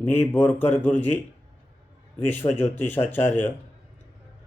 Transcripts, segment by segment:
मी बोरकर गुरुजी विश्वज्योतिषाचार्य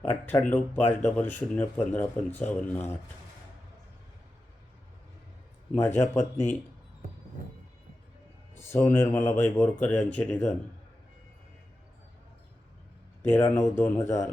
अठ्ठ्याण्णव पाच डबल शून्य पंधरा पंचावन्न आठ. माझ्या पत्नी सौ निर्मलाबाई बोरकर यांचे निधन तेरा नऊ दोन हजार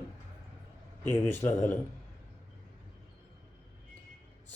तेवीसला झालं.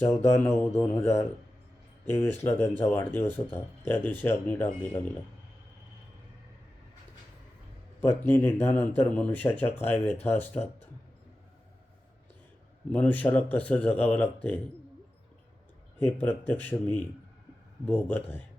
चौदा नऊ दोन हजार तेवीसला त्यांचा वाढदिवस होता. त्या दिवशी अग्निडाग दिला गेला. पत्नी निधनानंतर मनुष्याच्या काय व्यथा असतात? मनुष्याला कसं जगावं लागते? हे प्रत्यक्ष मी भोगत आहे.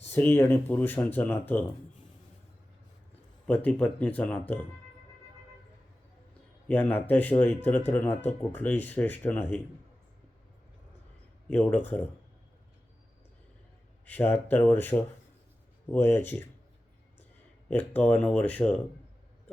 स्त्री आणि पुरुषांचं नातं पती पत्नीचं नातं या नात्याशिवाय इतरत्र नातं कुठलंही श्रेष्ठ नाही. एवढं खरं. शहात्तर वर्ष वयाची. एक्कावन्न वर्ष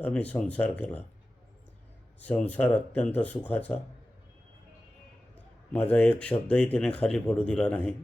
आम्ही संसार केला. संसार अत्यंत सुखाचा. माझा एक शब्दही तिने खाली पडू दिला नाही.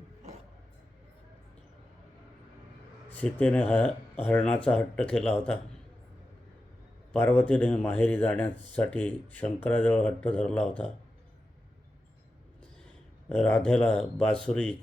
सीतेने ह हरणाचा हट्ट केला होता. पार्वतीने माहेरी जाण्यासाठी शंकराजवळ हट्ट धरला होता. राधेला बासुरी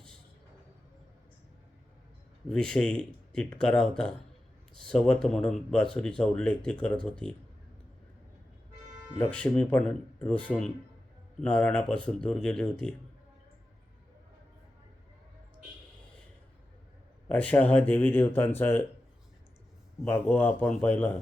विषयी तिटकारा होता. सवत म्हणून बासुरीचा उल्लेख ती करत होती. लक्ष्मी पण रुसून नारायणापासून दूर गेली होती. अशा हा देवी देवतांचा बागोवा आपण पाहिला.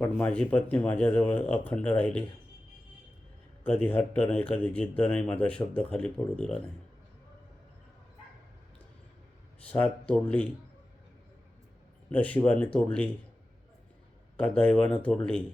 पण माझी पत्नी माझ्याजवळ अखंड राहिली. कधी हट्ट नाही कधी जिद्द नाही माझा शब्द खाली पडू दिला नाही. साथ तोडली नशिबाने तोडली का दैवानं तोडली?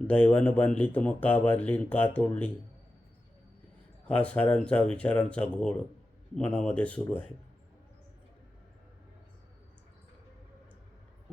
दैवानं बांधली तर मग का बांधली आणि का तोडली? हा साऱ्यांचा विचारांचा घोळ मनामध्ये सुरू आहे.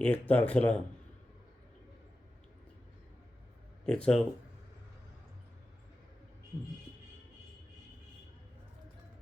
एक तारखेला त्याचं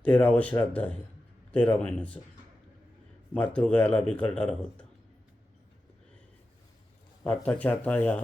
तेरावं श्राद्ध आहे. तेरा महिन्याचं. मातृगयाला बिघडणार आहोत. आत्ताच्या आता या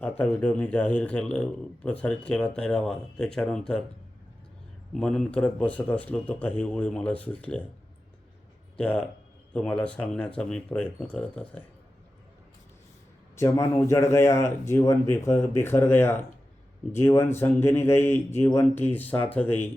आता व्हिडिओ मी जाहीर केलं प्रसारित केला तेरावा. त्याच्यानंतर मनन करत बसत असलो तर काही ओळी मला सुचल्या. त्या तुम्हाला सांगण्याचा मी प्रयत्न करतच आहे चमन उजड़ गया जीवन बिखर बिखर गया. जीवन संगिनी गई जीवन की साथ गई.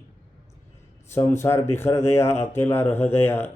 संसार बिखर गया, अकेला रह गया।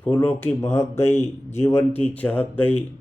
फूलों की महक गई, जीवन की चहक गई।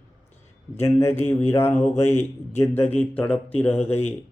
ज़िंदगी वीरान हो गई, ज़िंदगी तड़पती रह गई।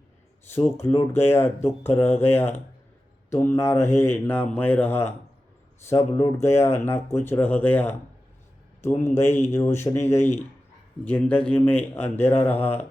सुख लूट गया, दुख रह गया। तुम ना रहे, ना मैं रहा। सब लूट गया, ना कुछ रह गया। तुम गई, रोशनी गई। ज़िंदगी में अंधेरा रहा।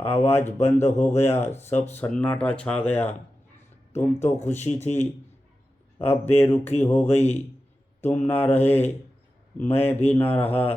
आवाज़ बंद हो गया, सब सन्नाटा छा गया। तुम तो खुशी थी अब बेरुखी हो गई। तुम ना रहे, मैं भी ना रहा।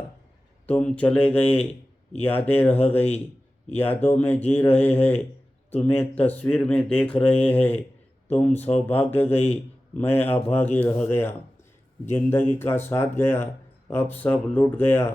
तुम चले गए, यादें रह गई। यादों में जी रहे हैं, तुम्हें तस्वीर में देख रहे हैं। तुम सौभाग्य गई, मैं अभागी रह गया। ज़िंदगी का साथ गया, अब सब लूट गया।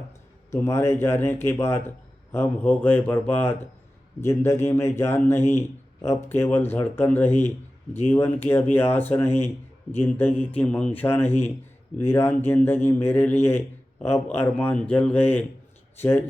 तुम्हारे जाने के बाद हम हो गए बर्बाद। ज़िंदगी में जान नहीं, अब केवल धड़कन रही। जीवन की अभी आस नहीं ज़िंदगी की मंशा नहीं। वीरान ज़िंदगी मेरे लिए। अब अरमान जल गए।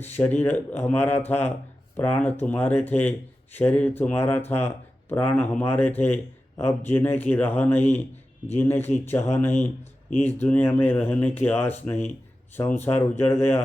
शरीर हमारा था प्राण तुम्हारे थे। शरीर तुम्हारा था प्राण हमारे थे। अब जीने की राह नहीं जीने की चाह नहीं इस दुनिया में रहने की आस नहीं। संसार उजड़ गया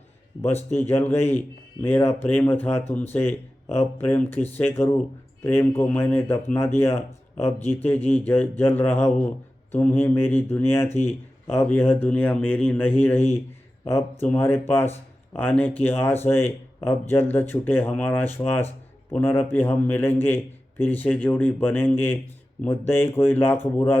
बस्ती जल गई। मेरा प्रेम था तुमसे। अब प्रेम किससे करूँ? प्रेम को मैंने दफना दिया। अब जीते जी जल, रहा हूँ। तुम ही मेरी दुनिया थी, अब यह दुनिया मेरी नहीं रही। अब तुम्हारे पास आने की आस है, अब जल्द छूटे हमारा श्वास। पुनरपि हम मिलेंगे, फिर से जोड़ी बनेंगे। मुद्दे कोई लाख बुरा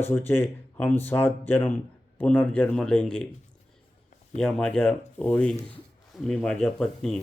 सोचे, हम सात जन्म पुनर्जन्म लेंगे। या माझ्या ओळी, मी माझ्या पत्नी,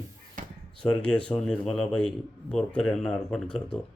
स्वर्गीय सौ निर्मलाबाई बोरकर यांना अर्पण करतो.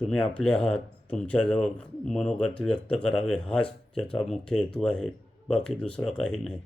तुम्ही आपले आहात तुमच्याजवळ मनोगत व्यक्त करावे हाच त्याचा मुख्य हेतू आहे. बाकी दुसरा काही नाही.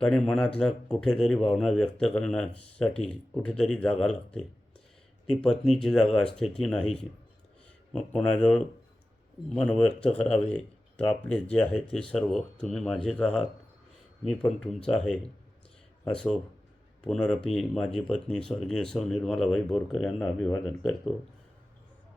कारण मनातल्या कुठेतरी भावना व्यक्त करण्यासाठी कुठेतरी जागा लागते. ती पत्नीची जागा असते ती नाही. मग कोणाजवळ मन व्यक्त करावे तर आपले जे आहे ते सर्व तुम्ही माझेच आहात मी पण तुमचा आहे. असो पुनरपी माझी पत्नी स्वर्गीय सौ निर्मलाबाई बोरकर यांना अभिवादन करतो.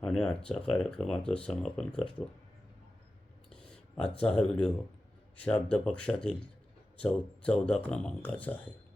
आणि आजचा कार्यक्रमाचं समापन करतो. आजचा हा व्हिडिओ श्राद्ध पक्षातील चौ चौदा क्रमांकाचा आहे.